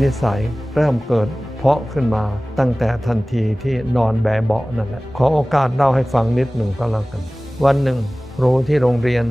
นิสัยเริ่มเกิดเพาะขึ้นมาตั้งแต่ทันทีที่นอนแบเบาะนั่นแหละ ขอโอกาสเล่าให้ฟังนิดหนึ่งก็แล้วกัน วันหนึ่งครูที่โรงเรียน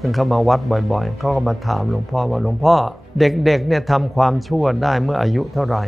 ซึ่งเข้ามาวัดบ่อยๆเขาก็มาถามหลวงพ่อว่าหลวงพ่อ เด็กๆเนี่ยทำความชั่วได้เมื่ออายุเท่าไหร่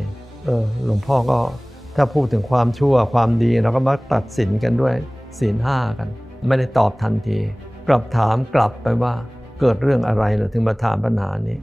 เออหลวงพ่อก็ถ้าพูดถึงความชั่วความดีเราก็มักตัดสินกันด้วยศีลห้ากัน ไม่ได้ตอบทันที กลับถามกลับไปว่าเกิดเรื่องอะไรเหรือถึงมาถามปัญหานี้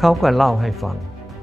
เขาก็เล่าให้ฟัง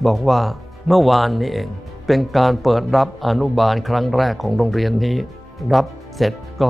บอกว่าเมื่อวานนี้เอง เป็นการเปิดรับอนุบาลครั้งแรกของโรงเรียนนี้ รับเสร็จก็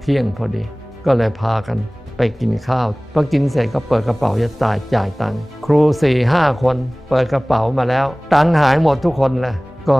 เที่ยงพอดี ก็เลยพากันไปกินข้าวพอกินเสร็จก็เปิดกระเป๋าจะจ่ายจ่ายตังค์ครูสี่ห้าคนเปิดกระเป๋ามาแล้ว ตังค์หายหมดทุกคนเลยก็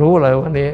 รู้เลยวันนี้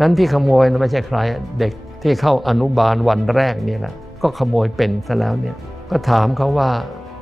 นั้นที่ขโมยนะไม่ใช่ใครเด็กที่เข้าอนุบาลวันแรกนี่แหละก็ขโมยเป็นซะแล้วเนี่ยก็ถามเขาว่า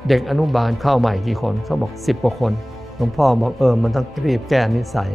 เด็กอนุบาลเข้าใหม่กี่คนเขาบอกสิบกว่าคนหลวงพ่อบอกเออมันต้องรีบแก้นิสัย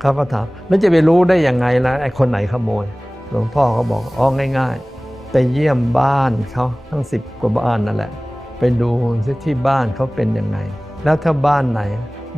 เขาก็ถามแล้วจะไปรู้ได้ยังไงล่ะไอ้คนไหนขโมย หลวงพ่อก็บอกอ๋อง่าย ๆ ไปเยี่ยมบ้านเขาทั้งสิบกว่าบ้านนั่นแหละไปดูซิที่บ้านเขาเป็นยังไง แล้วถ้าบ้านไหน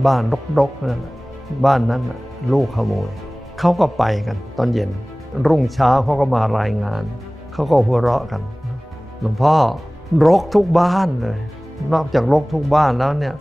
บ้านรกๆนั่นบ้านนั้นลูกขโมยเขาก็ไปกัน ตอนเย็น รุ่งเช้าเขาก็มารายงานเขาก็หัวเราะกัน หลวงพ่อรกทุกบ้านเลย นอกจากรกทุกบ้านแล้วเนี่ย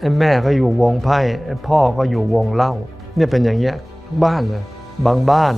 ไอ้แม่ก็อยู่วงไพ่ไอ้พ่อก็อยู่วงเล้าเนี่ยเป็นอย่างเงี้ยทุกบ้านเลยบางบ้าน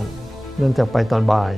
เนื่องจากไปตอนบ่าย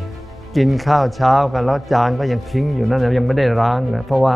กินข้าวเช้ากันแล้วจานก็ยังทิ้งอยู่นั่นนะยังไม่ได้ล้างเลยเพราะว่า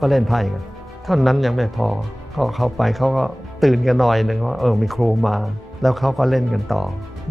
ก็เล่นไพ่กันเท่านั้นยังไม่พอก็เข้าไปเขาก็ตื่นกันหน่อยหนึ่งว่าเออมีครูมา แล้วเขาก็เล่นกันต่อ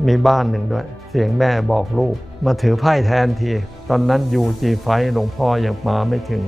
มีบ้านหนึ่งด้วย เสียงแม่บอกลูก มาถือไพ่แทนที ตอนนั้นยูจีไฟหลวงพ่อยังมาไม่ถึง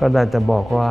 ก็ได้แต่บอกว่า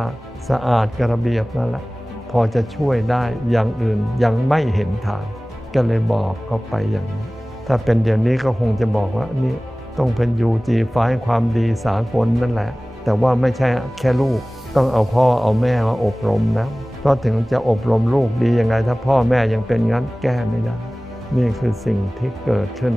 สะอาดกระเบียบนั่นแหละพอจะช่วยได้อย่างอื่นยังไม่เห็นทาง ก็เลยบอกเขาไปอย่างนี้ ถ้าเป็นเดี๋ยวนี้ก็คงจะบอกว่านี่ต้องเป็นยูจีไฟความดีสากลนั่นแหละ แต่ว่าไม่ใช่แค่ลูก ต้องเอาพ่อเอาแม่มาอบรมนะเพราะถึงจะอบรมลูกดียังไง ถ้าพ่อแม่ยังเป็นงั้นแก้ไม่ได้ นี่คือสิ่งที่เกิดขึ้น